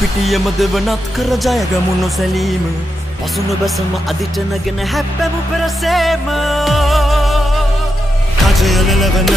පිටියම දෙවනත් කර ජයගමු නොසැලීම. පසුන බැසම අධිටනගෙන හැප්පැමු පෙරසේම. කජයලලවන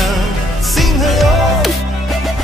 සිංහයෝ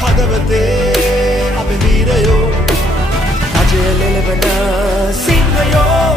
හදවතේ අප වීරයෝ අජයලෙලවන සිංහයෝ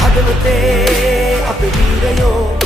හදවතේ අප වීරයෝ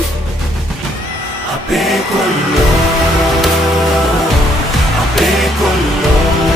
අපේ කොල්ලෝ